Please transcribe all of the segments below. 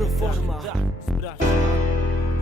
Proforma.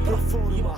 Proforma.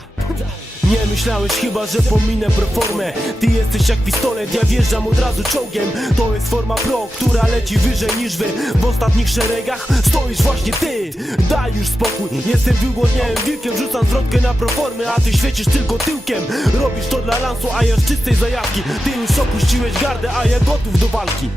Nie myślałeś chyba, że pominę proformę. Ty jesteś jak pistolet, ja wjeżdżam od razu czołgiem. To jest forma pro, która leci wyżej niż wy. W ostatnich szeregach stoisz właśnie ty. Daj już spokój, jestem wyłodniałym wilkiem. Rzucam zwrotkę na proformę, a ty świecisz tylko tyłkiem. Robisz to dla lansu, a ja z czystej zajawki. Ty już opuściłeś gardę, a ja gotów do walki.